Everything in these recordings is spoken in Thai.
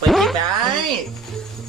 เปิดคลิปได้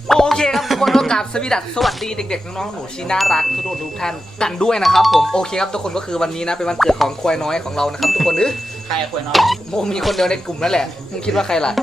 โอเคครับทุกคนก็กราบสวีดัสสวัสดีเด็กๆน้องๆหนูชีน่ารักทุกคนทุกท่านกันด้วยนะครับผมโอเคครับทุกคนก็คือวันนี้นะเป็นวันเกิดของควายน้อยของเรานะครับทุกคนเออใครควรน้อยโมมีคนเดียวในกลุ่มนั่นแหละมึงคิดว่าใครล่ะ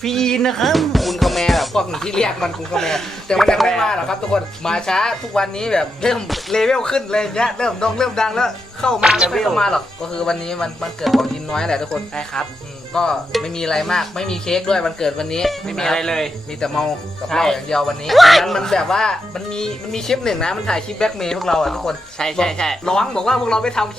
ฟีนนะครับคุณคาแมร์แบบพวกที่เรียกมันคุณคาแมร์แต่มันยังไม่มาหรอกครับทุกคนมาช้าทุกวันนี้แบบเริ่มเลเวลขึ้นเลยเนี้ยเริ่มดองเริ่มดังแล้วเข้ามาไม่ค่อยเข้ามาหรอกก็คือวันนี้มันมันเกิดของยินน้อยแหละทุกคนใช่ครับอืมก็ไม่มีอะไรมากไม่มีเค้กด้วยวันเกิดวันนี้ไม่มีอะไรเลย มีแต่เมากับใช่เหล้าอย่างเดียววันนี้ดังนั้นมันแบบว่ามันมีมันมีคลิปหนึ่งนะมันถ่ายคลิปแบ็กเมย์พวกเราอะทุกคนใช่ใช่ใช่ร้องบอกว่าพวกเราไปทำ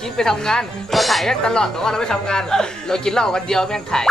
คลิปไปทำงานเราถ่ายแม่งตลอดบอกว่าเราไปทำงาน เรากินเหล้าวันเดียวแม่งถ่าย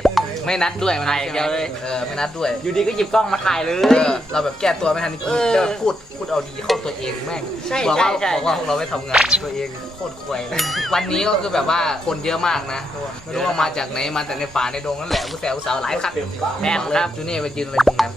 ไม่นัดด้วยมันถ่ายอย่างเดียวเลย เออไม่นัดด้วย อยู่ดีก็หยิบกล้องมาถ่ายเลเอย อเราแบบแก้ตัวไม่ทันจริงเออๆจะแบบพูดพูดเอาดีเข้าตัวเองแม่งใช่บอกว่าใช่ใช่ บอกว่าพวกเราไม่ทำงานตัวเองโคตรควยเลย วันนี้ก็คือแบบว่าคนเยอะมากนะไม่รู้ว่ามาจากไหนมาแต่ในป่าในดงนั่นแหละผู้แสวสาวหลายคันแม่นครับ จูเน่ไปยืนอะไรตรงนั้น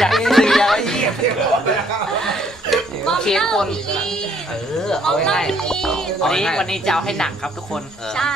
อยากให้ดีอยากให้ดีโอเคทุกคนเออเอาง่ายๆวัเอานนี้ง่ายวันนี้จะเอาให้หนักครับทุกคนๆเออ ใช่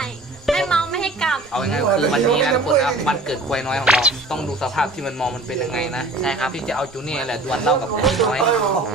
ไม่เมาไม่ ให้กลับ เอาง่ายๆคือวันนี้นะทุกคนนะวันเกิดควายน้อยของเรา ต้องดูสภาพที่มันมองมันเป็นยังไงนะใช่ครับพี่จะเอาจูเน่แหละดวลเล่ากับควายน้อย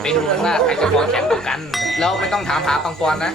ไปดูกันว่าใครจะฟองแข็งกว่ากัน แล้วไม่ต้องถามหาปังปอนนะ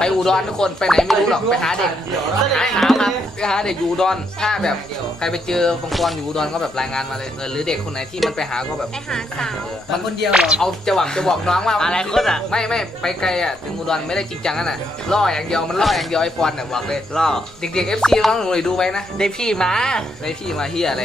ไปอุดรทุกคนไปไหนไม่รู้หรอกไปหาเด็กหาหาครับไปหาเด็กอยู่อุดรถ้าแบบใครไปเจอปังปอนอยู่อุดรก็แบบรายงานมาเลยเออหรือเด็กคนไหนที่มันไปหาก็แบบ ไปหาสาว มันคนเดียวหรอ เอาจะหวังจะบอกน้องว่าอะไรคนอะ ไม่ไม่ไปไกลอะถึงอุดรไม่ได้จริงจังนั่นน่ะล่ออย่างเดียวมันล่ออย่างเดียวไอปอนน่ะบอกเลยล่อเด็กๆ FC น้องหนูดูไว้นะ ได้พี่มา ได้พี่มาเฮียอะไร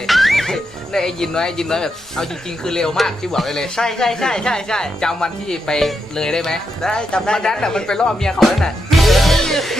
ได้ไอ้ยินน้อยไอ้ยินน้อยแบบ เอาจริง ๆ คือเร็วมากที่บอกเลยเลยใช่ใช่ใช่ใช่ใช่จำวันที่ไปเลยได้ไหมได้จำได้วันนั้นน่ะมันไปล่อเมียเขาแล้วน่ะ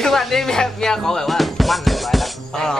คือวันนี้เมียเมียเขาแบบว่ามั่นเลยไว้แล้ว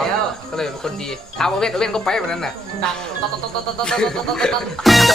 แล้วก็เลยเป็นคนดีถามว่าเว้นเว้นก็ไปวันนั้นน่ะดังต๊อกต๊อกต๊อกต๊อกต๊อกต๊อกต๊อกต๊อก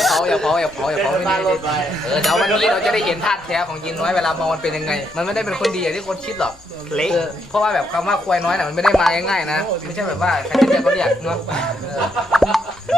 เผาอย่าเผาอย่าเผาอย่าเผาไม่ดีเออเดี๋ยววันนี้เราจะได้เห็นท่าตุแท้ของยินน้อยเวลามองมันเป็นยังไง มันไม่ได้เป็นคนดีอย่างที่คนคิดหรอกเพราะว่าแบบคำว่าควายน้อยน่ะมันไม่ได้มาง่ายๆนะไม่ใช่แบบว่าใครจะเรียกก็เรียกเนาะ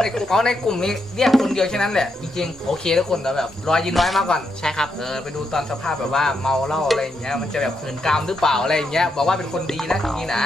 ในกลุ่มเอาในกลุ่มนี้เรียกคนเดียวแค่นั้นแหละ จริงๆ โอเคทุกคนแต่แบบรอยินน้อยมากก่อนใช่ครับเออไปดูตอนสภาพแบบว่าเมาเหล้าอะไรอย่างเงี้ยมันจะแบบหืนกามหรือเปล่าอะไรอย่างเงี้ยบอกว่าเป็นคนดีนะจริงๆนะ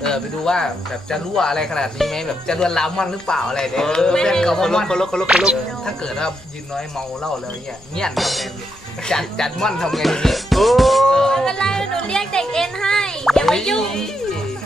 เออไปดูว่าแบบจะรั่วอะไรขนาดนี้ไหมแบบจะลวนลามมันหรือเปล่าอะไรเด้อเออแฟนเก่าคนมัลุกนคนลุกคนลุกคนลุกถ้าเกิดว่ายินน้อยเมาเหล้าแล้วเนี่ยเงี้ยนทำไงจัดจัดม่อนทำไงทีนี้โอ้ไม่เป็นไรหนูเรียกเด็กเอ็นให้อย่ามายุ่ง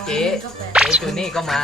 เจ๊เจ๊ จูนี่ก็มา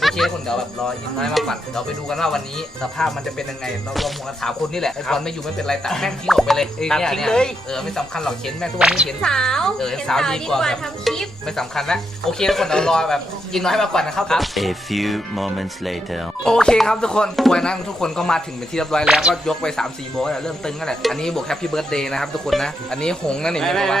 โอเคคนเดี๋ยวแบบรอยินน้อยมาก่อนเดี๋ยวไปดูกันว่าวันนี้ สภาพมันจะเป็นยังไง เรารวมหัวกันสามคนนี่แหละไอ้บอลไม่อยู่ไม่เป็นไรตัดแม่งทิ้งออกไปเลยไอ้เนี่ยเนี่ยเออไม่สำคัญหรอกเข็นแม่งทุกวันนี้เข็น สาวเออเห็นสาวสาวดีดีกกว่าว่าทำคลิป ไม่สำคัญแล้วโอเคทุกคนเดี๋ยวรอแบบยินน้อยมาก่อนนะครับ A few moments later. โอเคครับทุกคนควยนะทุกคนก็มาถึงเป็นที่เรียบร้อยแล้วก็ยกไป3 4โบสเริ่มตึงกันแหละอันนี้บวกแฮปปี้เบิร์ดเดย์นะครับทุกคนนะ อันนี้หงนั่นนี่ไม่ไม่ไม่ใช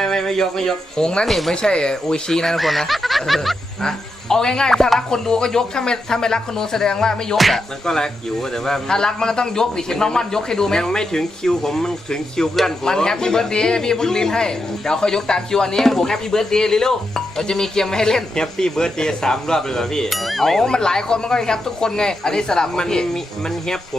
่ไม่ไม่ไม่ยกไม่ยก หงนั่นนี่ไม่ใช่โออิชินะทุกคนนะเออนะ เอาง่ายๆ ถ้ารักคนดูก็ยก ถ้าไม่ถ้าไม่รักคนดูแสดงว่าไม่ยกอะ มันก็รักอยู่แต่ว่าถ้ารักมันก็ต้องยกดิเห็นน้องมันยกให้ดูไหมยังไม่ถึงคิวผมมันถึงคิวเพื่อนผมมันแฮปปี้เบิร์ดเดย์พี่เพิ่งลินให้ เดี๋ยวเขายกตามคิวอันนี้บวกแฮปปี้เบิร์ดเดย์เร็วๆเราจะมีเกมมาให้เล่น แฮปปี้เบิร์ดเดย์สามรอบเลยเหรอพี่เอามันหลายคนมันก็แฮปทุกคนไง อันนี้สลับมันพี่มีมันแฮปผ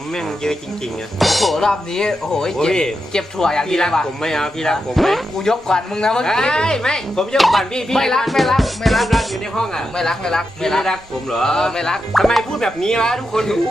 มแม่งเยอะจริงๆอะโอ้โหรอบนี้โอ้โหเก็บโอ้ยเก็บถั่วอย่างพี่ดีเลรัยกว่ะผมไหมเอาพี่รักผมไหมกูยกก่อนมึงนะเมื่อกี้ไม่ไม่ผมยกก่อนพี่พี่ไม่รักไม่รักไม่รักรักอยู่ในห้องอะไม่รักไม่รักพี่ไม่ไม่รักรักผมเหรอเออไม่รัก ทำไมพูดแบบนี้วะทุกคนรู้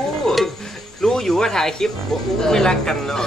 รู้อยู่ว่าถ่ายคลิปบอกอู้ไม่รักกันเนาะ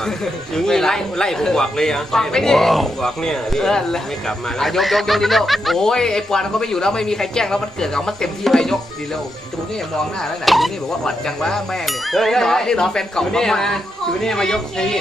อย่างนี้ไล่ไล่ผมบอกเลยอะบอกไม่ดิบอกเนี่ยพี่เออไม่กลับมาแล้อะวยกยกยกดีเร็วโอ้ยไอ้ปอนก็ไม่อยู่แล้วไม่มีใครแจ้งแล้วมันเกิดกับมันเต็มที่เลยยกดีเร็วดูนี่มองหน้าแล้วไหนะดูนี่บอกว่าอ่อนจังวะแม่เนี่ยเฮ้ยนี่เฮ้ยเหรอเฮ้ยนี่เหรอแฟนเก่าอยู่มานี่มันมาอยู่นี่มายกให้พี่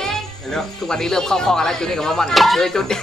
เร็วทุกวันนี้เริ่มเข้าข้อกันแล้วจูนี่กับมามันเฮ้ยจูนี่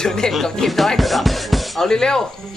จูนี่กับกินน้อยกันเหรอเอาเร็วยืนยกๆ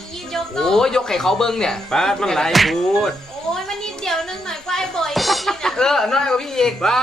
โต๊โอ้ยยกไข่เขาเบิ้งเนี่ยป้าดมันหลายพูดโอ้ยมันนิดเดียวนึงหน่อยก็ไอ้บอยพี่น่ะเออน้อยกว่าพี่อีกป้า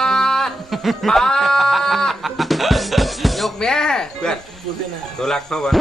ดป้าดยกแม่เพื่อนตัวรักเขาวะพี่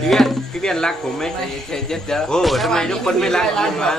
เบี้ยนพี่เบี้ยนรักผมไหมไม่เห็นเยอะเยอะโอ้ทำไมทุกคนไม่รักผมวะ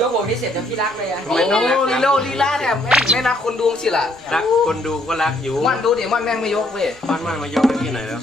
ยกผมนี่เสร็จจนพี่รักเลยอะทำไมต้องรักลีกันโลลีลาเนี่ยไม่ไม่รักคนดูสิล่ะรักคนดูก็รักอยู่มันดูดิมันแม่งไม่ยกเว้ยมันมันมายกให้พี่หน่อยแล้ว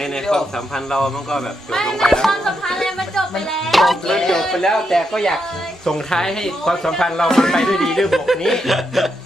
ในในความสัมพันธ์เรามันก็แบบจบไม่ลงในไปแล้วความสัมพันธ์เลยมันจบไปแล้วมันจบไปแล้วแต่ก็อยากส่งท้ายให้ความสัมพันธ์เรามันไปด้วยดีด้วยบกนี้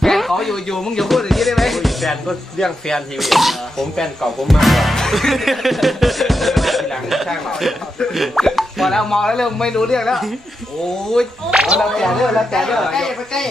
แฟนเขาอยู่อยู่มึงอย่าพูดอย่างนี้ได้ไหมโอ้ยแฟนก็เรื่องแฟนทีวีผมแฟนเก่าผมมากกว่าทีหลังช่างพอแล้วมองแล้วเริ่มไม่รู้เรื่องแล้ว โอ้ยเอาแล้วแต่เรื่องแล้วแต่เรื่องใกล้ไปใกล้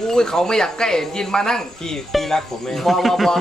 โอ้ยเขาไม่อยากใกล้ยินมานั่งพี่พี่รักผมไหมบอบอบอ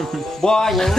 บ่ยัง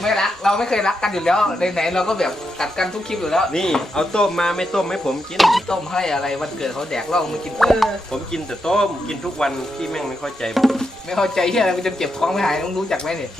ไม่รัก เราไม่เคยรักกันอยู่แล้วไหนๆเราก็แบบกัดกันทุกคลิปอยู่แล้วนี่เอาต้มมาไม่ต้มให้ผมกินต้มให้อะไรวันเกิดเขาแดกเหล้ามึงกินเออผมกินแต่ต้มกินทุกวันพี่แม่งไม่เข้าใจผมไม่เข้าใจที่อะไรมันจะเจ็บท้องไม่หายต้องรู้จักไหมเนี่ย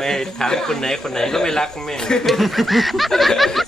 ไปถามคนไหนคนไหนก็ไม่รักแม่ง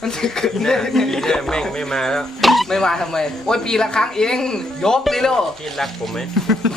มันจะเกิดปีหน้าปีหน้าแม่งไม่มาแล้ว ไม่มาทำไม โอ้ยปีละครั้งเอง ยกนี่โลพี่รักผมไหม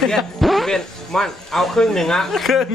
เนี่ยเวียนม่อนเอาครึ่งหนึ่งอะครึ่ง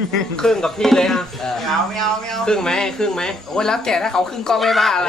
ครึ่งกับพี่เลยอะเออไม่เอาไม่เอาไม่เอาครึ่งไหมครึ่งไหมโอ้ยแล้วแต่ถ้าเขาครึ่งก็ไม่ว่าอะไร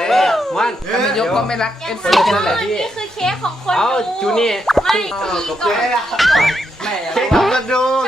ม่อน ถ้าไม่ยกก็ไม่รักยัเอ็งนไงซีแค่นั้นแหละนี่คือเค้กของคนเอาดูจูนี่ไม่คือก่อนแม่เค้กของกระดูก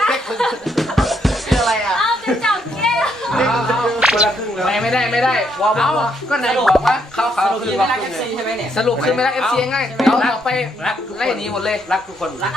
ไม่ไม่ได้ไม่ได้วอลเอาก็ไหนบอกว่าเขาเขาสรุปคืคืออว่าไม่รักเอฟซีใช่ไหมเนี่ยสรุปคือไม่รักเอฟซีง่ายเอาเราต่อไปไล่หนีหมดเลยรักทุกคนรัก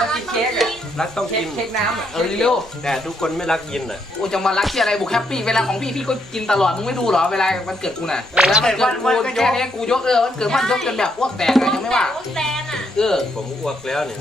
ต้องกินค่ะรักต้องกินรักต้องเค้กิกน เค้กน้ำอะเออเร็วแต่ทุกคนไม่รักยินอะ ๆกูจะมารักที่อะไรบุกแฮปปี้เวลาของพี่พี่ก็กินตลอดมึงไม่ดูเหรอเวลาวันเกิดกูน่ะเวลาวันเกิดกูแค่นี้กูยกเออวันเกิดมันยกจนแบบอ้วกแตกเลยยังไม่ว่า แตนอะ เออ ผมอ้วกแล้วเนี่ย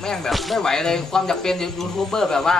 แม่งแบบไม่ไหวเลยความอยากเป็นยูทูบเบอร์แบบว่า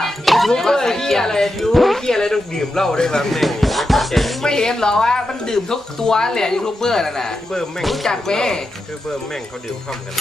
รู้เบอร์ที่อะไรรู้ที่อะไรต้องดื่มเหล้าได้บ้างแม่งนี่ไม่ เข้าใจไม่เห็นเหรอว่ามันดื่มทุกตัวแหละยูทูบเบอร์น่ะนะ เบอร์แม่งรู้จักไหม คือเบอร์แม่งเขาดื่มท่อมกัน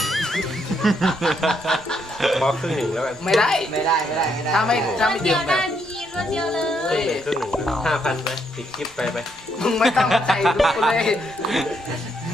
พอครึ่งหนึ่งแล้วกันไม่ได้ไม่ได้ไม่ได้ไม่ได้ถ้าไม่ถ้าไม่เดีดื่ยวมแบได้บพี่รวดเดียวเลครึ่ยงหนึ่งครึ่งหนึ่งห้าพันไปติดคลิปไปไปมึงไม่ต้องใส่รูปกูเลย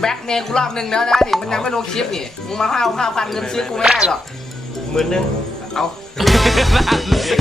แบ็คเมย์กูรอบนึงแล้วนะนี่มันยังไม่ลงคลิปนี่ มึงมาห้าห้าพันเงินซื้อกูไม่ได้หรอกหมื่นหนึ่ง เอา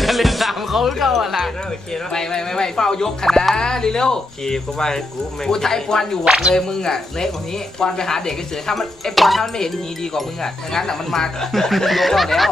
ก็เล่นตามเขาก็อะนะโอเคนะโอเคนะไม่ไม่ไม่ไม่เฝ้ายกคณะเร็วขี่ก็ว่าให้กูแม่งๆกูไทยปอนอยู่บอกเลยมึงอะเละกว่านี้ปอนไปหาเด็กเฉยๆถ้ามันไอปอนถ้ามันไม่เห็นหีดีกว่ามึงอะอย่างนั้นอะมันมา ยกเราแล้ว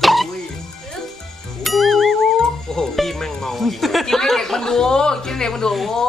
โอ้โหพี่แม่งเมาจริงกินเด็กมันดู กินเด็กมันดู โอ้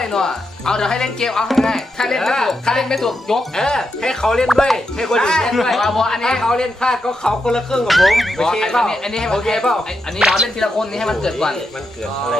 ยหน่อยเอาเดี๋ยวให้เล่นเกมเอาง่ายๆถ้าเล่นไม่ถูกถ้าเล่นไม่ถูกยก เออให้เขาเล่นด้วยให้คนอื่นเล่นด้วยเอาบอกอันนี้ ถ้าเขาเล่นพลาดก็เขาคนละครึ่งกับผมบโออกเคอันเปล่านี้อันนี้ให้มันโอเคเปล่าอันนี้เราเล่นทีละคนนี่ให้มันเกิดก่อนมันเกิดอะไร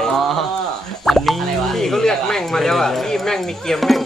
อันนี้อะไรวะพี่เขาเรียกแม่งมาแล้วอะพี่แม่งมีเกมแม่ง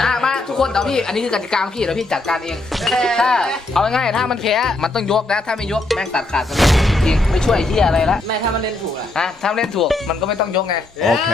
นะมาทุกคนเดี๋ยวพี่อันนี้คือกติกาของพี่เดี๋ยวพี่จัดการเองถ้าเอาง่ายๆถ้ามันแพ้มันต้องยกนะ ถ้าไม่ยกแม่งตัดขาดกันเลยจริงไม่ช่วยที่อะไรละแม่ถ้ามันเล่นถูกอะฮะถ้าเล่นถูกมันก็ไม่ต้องยกไงโอเค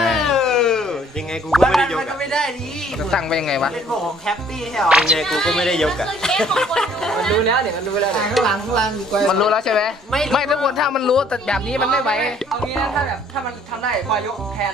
ยังไงกูก็ไม่ได้ยกมันก็อะไม่ได้ดิจะตั้งไปยังไงวะเล่นบอกของแฮปปี้ใช่หรอยังไงกูก็ไม่ได้ยกอะคือเค้กของคนดูมันนะดูแล้วเนี่ยมันดูแล้วข้างหลังข้างหลังดีกว่ามันรู้แล้วใช่ไหมไม่ทุกคนถ้ามันรู้แต่แบบนี้มันไม่ไหวเอางี้นะถ้าแบบถ้ามันทำได้พอยกแทน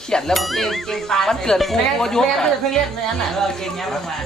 เขียนแล้วเกมเกมตายมันเกิดกูกูยกเล่นอะเพื่อนเล่นนั้นอะเออเกมนี้มันมา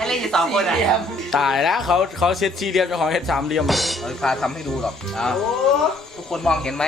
ให้เล่นอยู่สองคนอะตายแล้วเขาเขาเซตสี่เหลี่ยมเจ้าของเซตสามเหลี่ยมเราพาทำให้ดูหรอกอ่าทุกคนมองเห็นไหม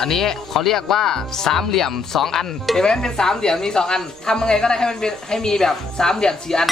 อันนี้เขาเรียกว่าสามเหลี่ยมสองอัน เห็นไหมเป็นสามเหลี่ยมมีสองอันทำยังไงก็ได้ให้มันเป็นให้มีแบบสามเหลี่ยมสี่อัน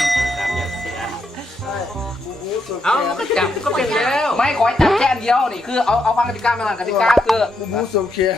เอาก็จับก็เป็นแล้ว ไม่ขอให้จับแค่อันเดียวนี่คือเอาเอาฟังกติกามาก่อนกติกาคือ บูบูสมเคีย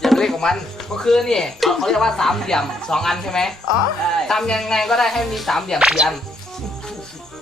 อย่าไปเล่นกับมัน ก็คือนี่เขาเขาเรียกว่าสามเหลี่ยมสองอันใช่ไหมใช่ทำยังไงก็ได้ให้มีสามเหลี่ยมสี่อัน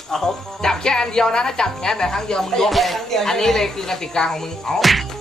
เอาจับแค่อันเดียวนะถ้าจับแค่แต่ครั้งเดียวมึงยกเลย อันนี้เลยคือกติกาของมึงเอา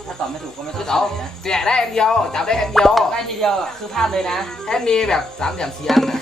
ถ้าตอบไม่ถูกก็ไม่คืต้อองเอาเสียได้อันเดียวจับได้อันเดียวได้ทีเดียวอะคือพลาดเลยนะให้มีแบบสามเหลี่ยมสี่อันนะ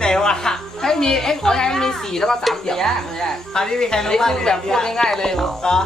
ตั้งแต่วะให้มีเอ็กเอาให้มันมีสี่แล้วก็สามเหลี่ยมเนี่ยเนี่ยคราวนี้มีใครอันรู้นี้บ้างคือแบบพูดง่ายๆเลย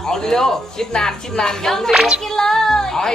เอาเร็วๆคิดนานคิดนานยเดี๋ยวกมึงไปจะยกกินเลยเอาให้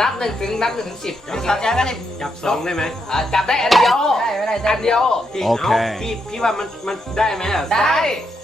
นับหนึ่งถึงนับหนึ่งถึงสิบสัญญาก็ได้จับสองได้ไหมอ่าจับได้อันเดียวได้ไม่ได้อันเดียว พี่โอเคาพี่พี่ว่ามันมันได้ไหมอะได้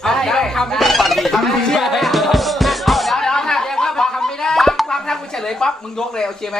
เอาได้ทำไม่ได้ก่อนดิทำไม่เชื่อเลยเอาเดี๋ยวเดี๋ยวถ้าแยกว่าพอทำไม่ได้ปั๊บปั๊บถ้ากูเฉลยปั๊บมึงยกเลยโอเคไหม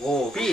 โอ้พี่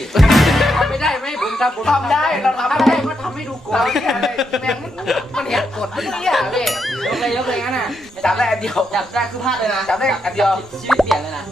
ทำไม่ได้ไหมผมทำผมทำได้เราทำทำได้ได้ก็ทำให้ดูก่อเรานเนี่ยอะไรแม่งมันมันเห็นกดมันเนี่ยเว้ยยกเลยยกเลยงั้นน่ะจับได้อันเดียวจับได้คือพลาดเลยนะจับได้อันเดียวชีวิตเปลี่ยนเลยนะ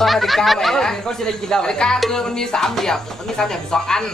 ตอนกติกาใหม่นะเขาจะได้กินแล้วกติกาคือมันมีสามเหลี่ยมมันมีสามเหลี่ยมอยู่สองอัน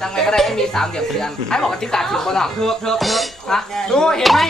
ทำไงก็ได้ให้มีสามเหลี่ยมสี่อันให้บอกกติกาถูกป่ะน้องเทิบเทิบเทิบฮะดูเห็นไหม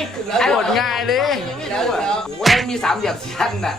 ให้บอกง่ายเลยโอ้ยมีสามเหลี่ยมสี่อันน่ะ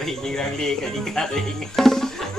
ตัวเองยิงแรงดีกับยิงกาตัวเอง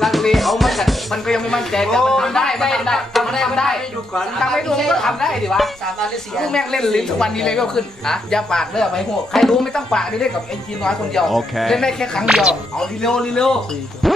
ลังเลเอามันกัมันก็ยังไม่มั่นใจแต่มันทำได้มันทำได้ทำได้ทำได้ให้ดูก่อนทำให้ดูมันก็ทำได้ดิวะสามตอนหรือสี่กูแม่งเล่นลิ้นทุกวันนี้เลเวลขึ้นนะอย่าปากเด้อไปหัวใครรู้ไม่ต้องปากนี่เล่นกับไอ้จีน้อยคนเดียวโอเคเล่นได้แค่ครั้งเดียวเอาเร็วเร็ว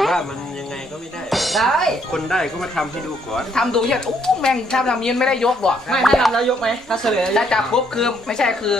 ว่ามันยังไงก็ไม่ได้ได้คนได้ก็มาทำให้ดูก่อนทำดูเหี้ยโอ้แม่งถ้าทำยันไม่ได้ยกบ่ไม่ถ้าทำแล้วยกไหมถ้าเฉลยแล้วยถ้ากจับปุ๊บคือไม่ใช่คือ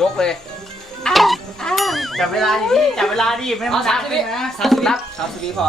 ยกเลย จับเวลาดิพี่จับเวลาดิไม่ต้องสามสิบวิสามสิบวินับสามสิบวิพอ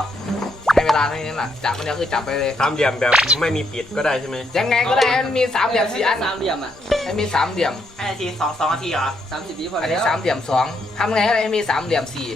ให้เวลาเท่านี้น่ะจับมันก็คือจับไปเลยทำเหลี่ยมแบบไม่มีปิดก็ได้ใช่ไหมยังไงก็ได้ให้มันมีสามเหลี่ยมสี่อันสามเหลี่ยมอะให้มีสามเหลี่ยมห้านาทีสองสองนาทีเหรอสามสิบวิพออันแล้นี้วสามเหลี่ยมสองทำไงก็ได้ให้มีสามเหลี่ยมสี่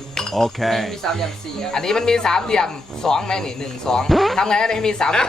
Okay. มีสามเหลี่ยมสี่อะอันนี้มันมีสามเหลี่ยมสองไหมนี่หนึ่งสองทำไงก็ได้ให้มีสามเหลี่ยม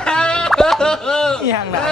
ยังนะ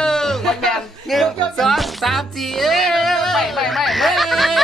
มันแมนหนึ่งสองสามสี่เอ้ยไม่ไม่ไม่ไม่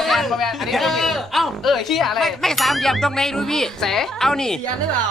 แมนแมนอันนี้ไม่ผิดเอ้าเออขี้ยอะไรไม่ไม่สามเหลี่ยมตรงไหนดูพี่ เสเอานี่สี่อันหรือเปล่า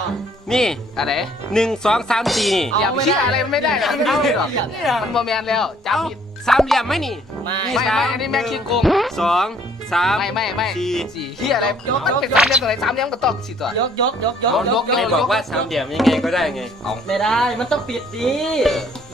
นี่อะไรหนึ่งสองสามสี่นี่อย่าไปขี้ยอะไรมันไม่ได้หรอกมันไม่ได้หรอกมันโมแมนแล้วจับเอ้าผิด สามเหลี่ยมไหมนี่ไม่ไม่ไม่อันนี้แม่งขี้โกงสองสามไม่ไม่ไม่สี่สี่ขี้ยอะไรมันเป็นสามเหลี่ยมตัวไหนสามเหลี่ยมก็ต้องสี่ตัวยกยกยกยกเอายกไหนบอกว่าสามเหลี่ยมยังไงก็ได้ไงไม่ได้มันต้องปิดดิ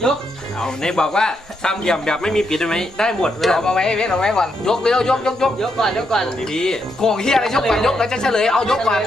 ยกเอาไหนบอกว่าสามเหลี่ยมแบบไม่มีปิดได้ไหมได้หมดเวลาเอามาไว้เว้นเอาไว้ก่อนยกเร็วยกยกยกยกก่อนยกก่อนดีพี่โกงเฮียอะไรยกก่อนยกแล้วจะเฉลยเอายกก่อน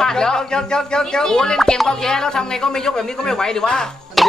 พลาดแล้วยกยกยกยกโอ้เล่นเกมก็แพ้แล้วทำไงก็ไม่ยกแบบนี้ก็ไม่ไหวดิว่า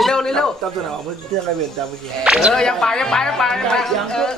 เร็วเร็วเร็วจำตัวหนาวเพื่อนเรื่องอะไรเวียนจำเมื่อกี้เออยังไปยังไปยังไปยังไป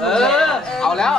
เออเอาแล้ว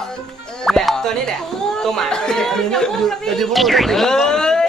นี่แหละตัวนี้แหละตัวหมาตัวนี้อย่าพูดนะพี่เดี๋ยวพูดเรื่องเอ้ย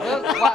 เออกว่า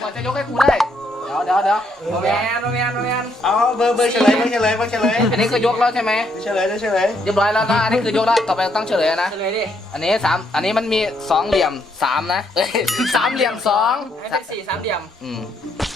กว่าจะยกให้กูได้ เดี๋ยวเดี๋ยวเดี๋ยวโมแมนโมแมนโมแมนเอาเบอร์เบอร์เฉลยเบอร์เฉลยเบอร์เฉลยอันนี้คือยกแล้วใช่ไหมเฉลยได้เฉลยเรียบร้อยแล้วนะอันนี้คือยกแล้วต่อไปต้องเฉลยนะ เฉลยดิ อันนี้สามอันนี้มันมีสองเหลี่ยมสามนะเอ้ยสามเหลี่ยมสองให้เป็นสี่สามเหลี่ยม อืม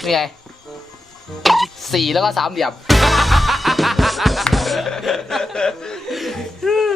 นี่ไงสี่แล้วก็สามเหลี่ยม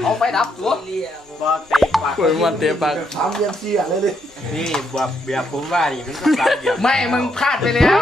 เอาไฟดับตัวเหลี่ยมบอเตะปากป่วยมันเตะปากถามเรียนเสียเลยดินี่แบบแบบผมว่านี่มันก็สามเหลี่ยมไม่มึงพลาดไปแล้ว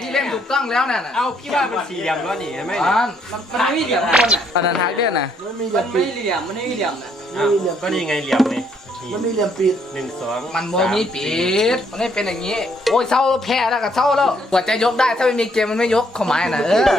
พี่เล่นถูกต้องแล้วนั่นน่ะเอาพี่ว่ามันสี่เหลี่ยมแล้วนี่เห็นไหมอ่ามันมันไม่มีเหลี่ยมคนอะอันนั้นท้ายเล่นนะมันมีเหลี่มัยนมไม่ปิดเหลี่ยมมันไม่มีเหลี่ยมนะอ้าวก็นี่ไงเหลี่ยมไงนี่มันมีเหลี่ยมปิดหนึ่งสองมันโมมีปิด มันไม่เป็นอย่างนี้ โอ้ยเศร้าแพ้แล้วก็เศร้าแล้วกว่าจะยกได้ถ้าไม่มีเกมมันไม่ยกเข้าหมายนะเออ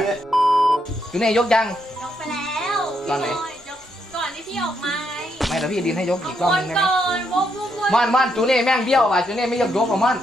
อยู่นี่ยกยัง ยกไปแล้วตอนไหนยกก่อนที่พี่ออกมาไงไม่แล้วพี่ดินให้ยกเอาอีกวรอบนนึงได้ไหมก่อนวนวนวนมันมันจูเน่แม่งเบี้ยวว่ะจูเน่ไม่ยกยกกับมัน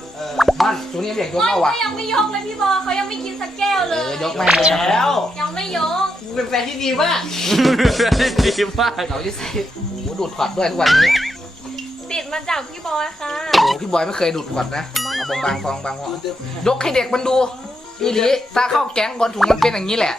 มันจูเน่ไม่อยากยกมันเอาก็ว่ะยังไม่ยกเลยพี่บอลเขายังไม่กินสักแก้วเลเอยอยกไม่เลยแล้วยังไม่ยกเป็นแฟนที่ดีมากดีมากเราที่ใส่โอ้โหดูดขวดด้วยทุกวันนี้ติดมาจากพี่บอยค่ะโอ้โหพี่บอยไม่เคยดูดขวดนะเอาบางบางฟองบางฟองยกให้เด็กมันดูอีหลีถ้าเข้าแก๊งบอลถุงมันเป็นอย่างนี้แหละ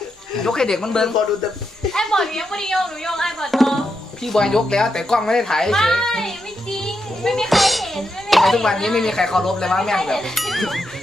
ยกให้เด็กมันเบิ้งพอดูแต่ไอ้บอลหนูยังไม่ได้ยกหนูยกไอ้บอลรอพี่บอยยกแล้ว แต่กล้องไม่ได้ถ่ายไม่เฉยไม่จริง ไม่มีใครเห็นไม่มีทำใคไมรทุกวันนี้ไม่มีใครเคารพเลยมั้งแม่งแบบ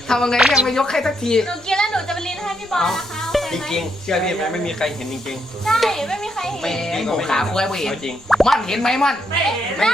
ทำยังไงแม่งไม่ยกให้สักที หนูกินแล้วหนูจะไปลินให้พี่บอลนะคะโอเคจไหมริงๆ เชื่อพี่ไหมไม่มีใครเห็นจริงใช่ไม่มีใครแม่เห็นงหมูขาคุ้ยไม่เห็นเอาจริง มันเห็นไหมมันไม่เห็นนะ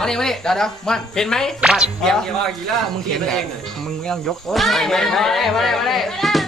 มาดิมาดิเดี๋ยวเดี๋ยวมันเห็นไหมมันเดี๋ยวเดี๋ยวเอาอีกแล้วมึงเห็นตัวไงเองเลยมึงไม่ต้องยกไม่ไม่ไม่มาได้มาได้มาได้ไม่ได้ไม่ได้โอ้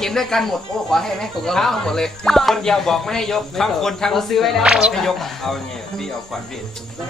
เห็นด้วยกันหมดโอ้ขอให้ไหมตกลงทั้งหมดเลยคนเดียวบอกไม่ให้ยกทั้งคนทั้งเราซื้อไว้แล้วให้ยกเอาไงพี่เอาก่อนพี่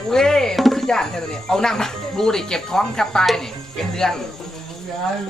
เว้ยมันคือย่านแค่ตัวนี้เอานั่งดูดิเก็บท้องแทบตายนี่เป็นเดือน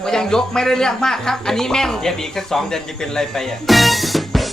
ก็ยังยกไม่ได้เรื่องมากครับ อันนี้แม่งเดี๋ยวอีกสักสองเดือนจะเป็นอะไรไปอะ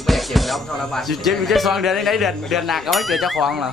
ไม่อยากเก็บแล้วทรมานจุดเจ็บอยู่แค่สองเดือนได้เดือนเดือนหนักเอาไว้เกิดเจ้าของเหรอ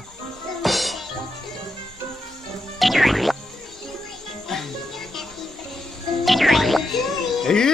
เฮ้ย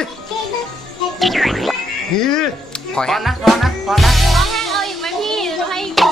เฮ้ยขอพอนนะพอนนะพอนนะน้องแห้งเอาอีกไหมพี่หนูให้อีกโก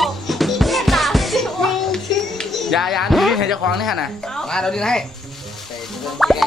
ตามสิวะยายาหนูนี่ให้เจ้าของนี่ฮะน่ะเอามาเราดึงให้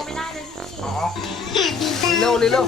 ไม่ได้เลยอ๋อเร็วเร็วเร็ว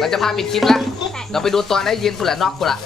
เราจะพาปิดคลิปแล้วเราไปดูตอนได้ยินคุณละนอกคุณละ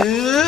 เออ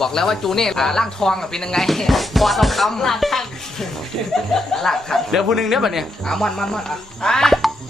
บอกแล้วว่าจูเน่อ่าร่างทองอะเป็นยังไงพอทองคำหลังข้างหลักครับเดี๋ยวผู้หนึ่งเดี๋ยวแบบเนี้ยอะมันมันมันอะ อะ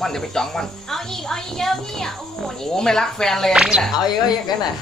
มันเดี๋ยวไปจ้องมัน เอาอีก เอาอีกเยอะพี่อะ โอ้โหโอ้ไม่รักแฟนเลยอันนี้แหละเอาอีกเอาอีกกันหน่อย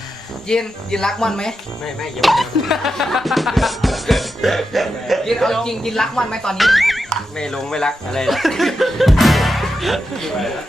ยินยินรักมันไหม ไม่ไม่อย่ามายินเอาจริงยินรักมันไหมตอนนี้ ไม่ลงไม่รักอะไรนะ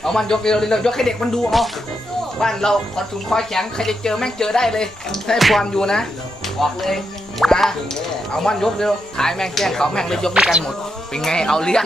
เอามันยกเร็วเร็วยกให้เด็กมันดูเอาสู้บ้านเราขอถุงคอยแข็งใครจะเจอแม่งเจอได้เลยถ้าไอ้ความอยู่นะบอกเลยๆ อะเอามันยกเร็วถ่ายแม่งแกล้งเขาแม่งเลยยกด้วยกันหมด เป็นไงเอาเรื่อง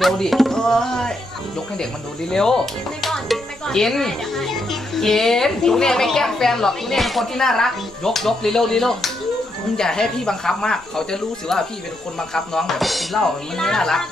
เร็วๆดิโอ้ยยกให้เด็กมันดูดิเร็ว กินไปก่อน กินไปก่อนกิน เดี๋ยวให้เกมจูเน่ไม่แกล้งแฟนหรอกจูเน่เป็นคนที่น่ารัก ยกยกเร็วๆเร็วๆมึงอย่าให้พี่บังคับมาก เขาจะรู้สึกว่าพี่เป็นคนบังคับน้องแบบกินเหล้ามันไม่น่ารัก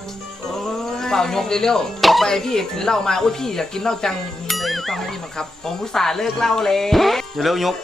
โอ้ยเปล่ายกเร็วๆต่อไปพี่ถือเหล้ามาอุ้ยพี่อยากกินเหล้าจังนี่เลยไม่ต้องให้พี่บังคับ ผมอุตส่าห์เลิกเหล่าเลยอย่าเร็วยก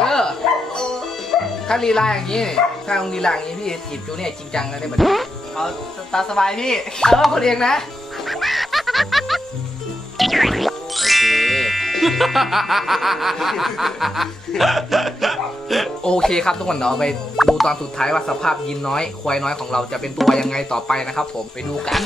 เฉยเออถ้าลีลาอย่างนี้ถ้ามึงลีลาอย่างนี้พี่จีบจูเนี่ยจริงจังนะเนี่ยแบบนี้เอาตามสบายพี่ เออคนเองนะโอเคโอเคครับทุกคนเดี๋ยวเราไปดูตอนสุดท้ายว่าสภาพยินน้อย ควายน้อยของเราจะเป็นตัวยังไงต่อไปนะครับผมไปดูกัน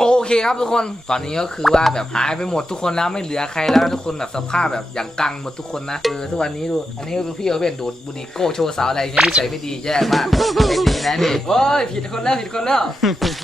โอเคครับทุกคนตอนนี้ก็คือว่าแบบหายไปหมดทุกคนแล้วไม่เหลือใครแล้วทุกคนแบบสภาพแบบอย่างกังหมดทุกคนนะเออทุกวันนี้ดูอันนี้ก็คือพี่เอาเป็นดูดบุหรี่โก้โชว์สาวอะไรเงี้ยนิสัยไม่ดีแย่มากไม่ดีนะนี่โอ้ยผิดคนแล้วผิดคนแล้ว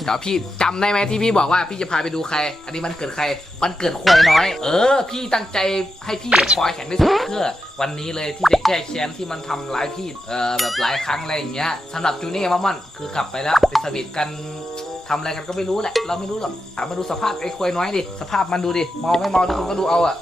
เดี๋ยวพี่จำได้ไหมที่พี่บอกว่าพี่จะพาไปดูใคร อันนี้มันเกิดใครมันเกิดควายน้อย เออ พี่ตั้งใจให้พี่คอยแข็งที่สุดเพื่อ วันนี้เลยที่จะแก้แค้นที่มันทำร้ายพี่เออแบบหลายครั้งอะไรอย่างเงี้ยสำหรับจูเน่มามันคือกลับไปแล้วไปสวีทกัน ทำอะไรกันก็ไม่รู้แหละ เราไม่รู้หรอกถามมาดูสภาพไอ้ควายน้อยดิ สภาพมันดูดิเมาไม่เมาทุกคนก็ดูเอาอะ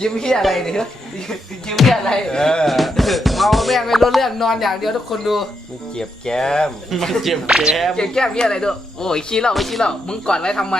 ยิ้มเฮียอะไรเนี่ยยิ้มเฮียอะไรเมาแม่งไม่รู้เรื่องนอนอย่างเดียวทุกคนดู มันเจ็บแก้ม มันเจ็บแก้มเกมแก้มนี่อะไรด้วย โอ้ยขี้เหล่าไม่ขี้เหล่ามึงกอดไว้ทำไม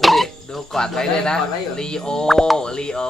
ดูดิดูกอดไว้เลยนะลีโอลีโอ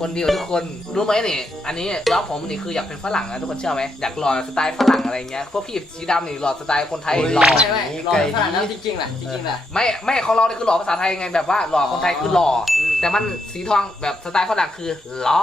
คนเดียวทุกคนรู้ไหมนี่อันนี้ย้อมผมนี่คืออยากเป็นฝรั่งนะทุกคนเชื่อไหมอยากหล่อสไตล์ฝรั่งอะไรเงี้ยพวกพี่สีดำนี่หล่อสไตล์คนไทยหล่อ ไม่ไม่รอขนาดนั้นจริงๆนะจริงๆนะไม่ไม่ของเราเนี่ยคือหล่อภาษาไทยไงแบบว่าหล่อคนไทยคือหล่ออแต่มันสีทองแบบสไตล์ฝรั่งคือหล่อ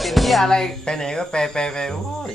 เป็นที่อะไรไปไหนก็ไปไปไปโอ้ย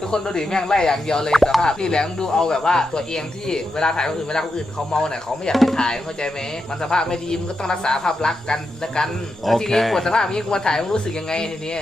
ทุกคนดูดิแม่งไล่อย่างเดียวเลยสภาพนี่แหละมึงดูเอาแบบว่าตัวเองที่เวลาถ่ายคนอื่นเวลาคนอื่นเขาเมาเนี่ยเขาไม่อยากให้ถ่ายเข้าใจไหมมันสภาพไม่ดีมึงก็ต้องรักษาภาพลักษณ์กันละกันแล้วทีนี้โอเคปวดสภาพอย่างนี้กูมาถ่ายมึงรู้สึกยังไงทีนี้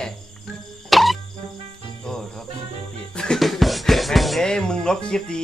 โอ้ลบคลิป ดิแม่งเด้มึงลบคลิปดี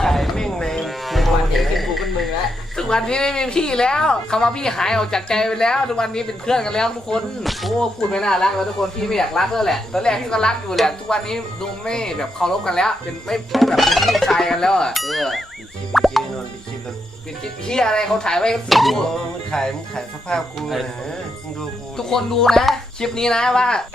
ใส่แม่งในในวันนี้เป็นกูเป็นมึงแล้วทุกวันนี้ไม่มีพี่แล้วคำว่าพี่หายออกจากใจไปแล้วทุกวันนี้เป็นเพื่อนกันแล้วทุกคนโอ้พูดไม่น่ารักแล้วทุกคนพี่ไม่อยากรักแล้วแหละตอนแรกพี่ก็รักอยู่แหละทุกวันนี้ดูไม่แบบเคารพกันแล้ว เป็นไม่ไม่แบบเป็นพี่ชายกันแล้วอะเออปิดคลิปปิดคลิปนอนปิดคลิปแล้ว เป็นคลิปเฮียอะไรเขาถ่ายไว้ให้ดูโอ้มึงถ่ายมึงถ่ายสภาพกูนะมึงดูกูทุกคนดูนะ คลิปนี้นะว่าไ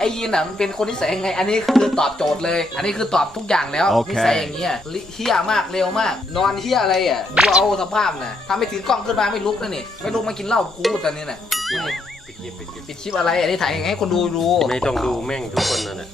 อ้ยีนอะมันเป็นคนนิสัยยังไง อันนี้คือตอบโจทย์เลย อันนี้คือตอบทุกอย่างแล้วโอเคนิสัยอย่างนี้อะลิเฮียมากเร็วมาก นอนเฮียอะไรอะดูเอาสภาพนะถ้าไม่ถือกล้องขึ้นมาไม่ลุกนะนี่ไม่ลุกมากินเหล้ากูตอนนี้น่ะนี่ปิดคลิปปิดคลิปปิดคลิปอะไรอันนี้ถ่ายยังไงให้คนดูดูไม่ต้องดูแม่งทุกคนนั่นแหละ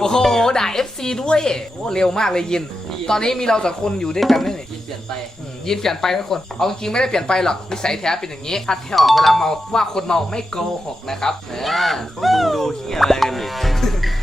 โอ้โหด่า FC ด้วย โอ้เร็วมากเลยยิน ตอนนี้มีเราสองคนอยู่ด้วยกันนี่นี่ยินเปลี่ยนไป อืมยินเปลี่ยนไปทุกคน เอาจริงๆไม่ได้เปลี่ยนไปหรอกนิสัยแท้เป็นอย่างนี้ถ้าแท้ออกเวลาเมาว่าคนเมาไม่โกหกนะครับเออ พวกมึงดูเฮียอะไรกันนี่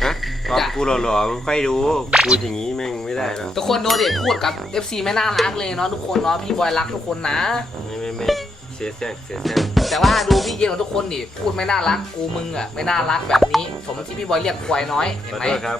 ฮะตอนกูหล่อๆมึงค่อยดูกูอย่างนี้แม่งไม่ได้แล้วทุกคนดูดิพูดกับ FC ไม่น่ารักเลยเนาะทุกคนเนาะพี่บอยรักทุกคนนะ ไม่ไม่ไม่เสียแซงเสียแซง แต่ว่าดูพี่เย็นของทุกคนดิพูดไม่น่ารักกูมึงอะไม่น่ารักแบบนี้สมที่พี่บอยเรียกควายน้อยเห็นขอไหมโทษครับ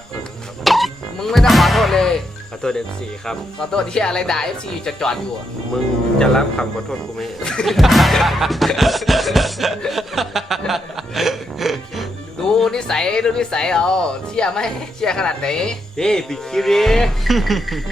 มึงไม่ต้องขอโทษเลยขอโทษเอฟซีครับ ขอโทษที่อะไรด่า FC อยู่จะจอดอยู่อะมึงจะรับคำขอโทษกูไหมดู นิสัยดูนิสัยเอาเชื่อไหมเชื่อขนาดไหนเฮ้ยปิดคลิปดิ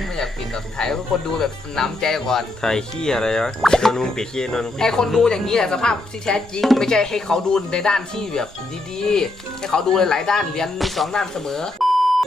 ไม่อยากปิดกับถ่ายให้คนดูแบบหน้ำใจก่อน ถ่ายขี้อะไรวะนอนมึงปิดขี้นอนมึงปิดให้คนดูอย่างนี้แหละสภาพที่แท้จริง ไม่ใช่ให้เขาดูในด้านที่แบบดีๆ ให้เขาดูหลายๆด้านเรียนมีสองด้านเสมอ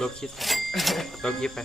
ลบคลิป ลบคลิปไป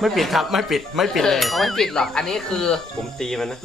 ไม่ปิดครับไม่ปิดไม่ปิดเลย เขาไม่ปิดหรอก อันนี้คือ ผมตีมันนะ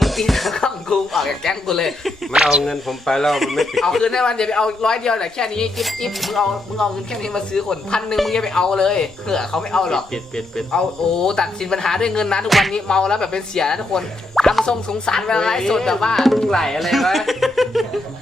มึงตีทางข้างกูออกจากแก๊งกูเลย มันเอาเงินผมไปแล้วมันไม่ปิด เอาคืนได้วันเดี๋ยวไปเอาร้อยเดียวแต่แค่นี้จิ๊บจิ๊บมึงเอามึงเอาเงินแค่นี้มาซื้อคนพันหนึ่งมึงอย่าไปเอาเลยเผื่อเขาไม่เอาหรอก ปิดปิดปิดเอาโอ้ตัดสินปัญหาด้วยเงินนะทุกวันนี้เมาแล้วแบบเป็นเสียนะทุกคนทำทรงสงสารเวลาไลฟ์สดแบบว่าไหลอะไรวะ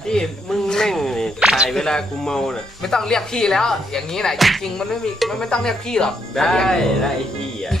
ที่มึงแม่งนี่ถ่ายเวลากูเมาน่ะไม่ต้องเรียกพี่แล้ว อย่างนี้นะจริงๆมันไม่มีมันไม่ต้องเรียกพี่หรอกได้ได้ไอ้ที่อะ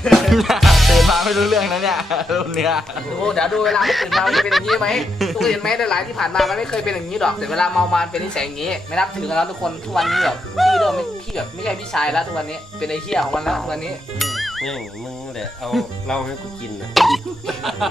ตื่นมาไม่รู้เรื่องนะเนี่ยรุ่นเนี้ยดูเดี๋ยวดูเวลาตื่นมามันจะเป็นอย่างนี้ไหมทุกคนเห็นไหมหลายๆที่ผ่านมามันไม่เคยเป็นอย่างนี้หรอกแต่เวลาเมามาเป็นนิสัยอย่างนี้ ไม่นับถือกันแล้วทุกคนทุกวันนี้แบบพี่เริ่มไม่พี่แบบไม่ใช่พี่ชายแล้วทุกวันนี้เป็นไอ้เหี้ยของมันแล้วทุกวันนี้อืมนี่มึงแหละเอาเหล้าให้กูกินนะ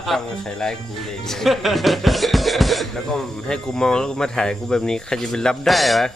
ต้องมาใส่ร้ายกูเลยเนี่ยแล้วก็ให้กูเมองแล้วก็มาถ่ายกูแบบนี้ใครจะไปรับได้วะ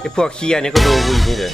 ไอ้พวกเคียนี่ก็ดูกูอยู่นี่เลย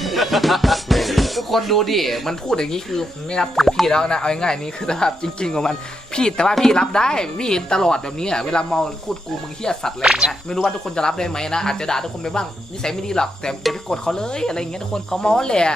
ทุกคนดูดิ มันพูดอย่างนี้คือไม่นับถือพี่แล้วนะ เอาง่ายๆนี่คือสภาพจริง ๆ ของมัน พี่แต่ว่าพี่รับได้พี่เห็นตลอดแบบนี้อะเวลาเมาพูดกูมึงเฮี้ยสัตว์อะไรอย่างเงี้ย ไม่รู้ว่าทุกคนจะรับได้ไหมนะ อาจจะด่าทุกคนไปบ้าง นิสัยไม่ดีหรอก แต่อย่าไปกดเขาเลยอะไรอย่างเงี้ยทุกคนเขาเมาแหละ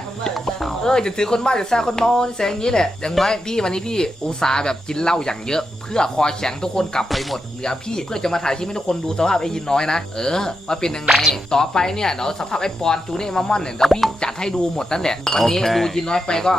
เออจะถือคนบ้าจะแซ่คนเมานิสัยอย่างนี้แหละ อย่างน้อยพี่วันนี้พี่อุตส่าห์แบบกินเหล้าอย่างเยอะ เพื่อคอแข็งทุกคนกลับไปหมดเหลือพี่เพื่อจะมาถ่ายคลิปให้ทุกคนดูสภาพไอ้ยินน้อยนะ เออว่าเป็นยังไง ต่อไปเนี่ยเดี๋ยวสภาพไอ้ปอนจูนี่มามอนเนี่ยเดี๋ยวพี่จัดให้ดูหมดนั่นแหละวันนี้โอเค ดูยินน้อยไปก็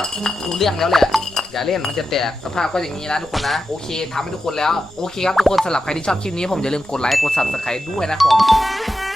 รู้เรื่องแล้วแหละอย่าเล่นมันจะแตกสภาพก็อย่างนี้นะทุกคนนะ โอเคทำให้ทุกคนแล้ว โอเคครับทุกคนสำหรับใครที่ชอบคลิปนี้ผมอย่าลืมกดไลค์กด subscribe ด้วยนะครับผม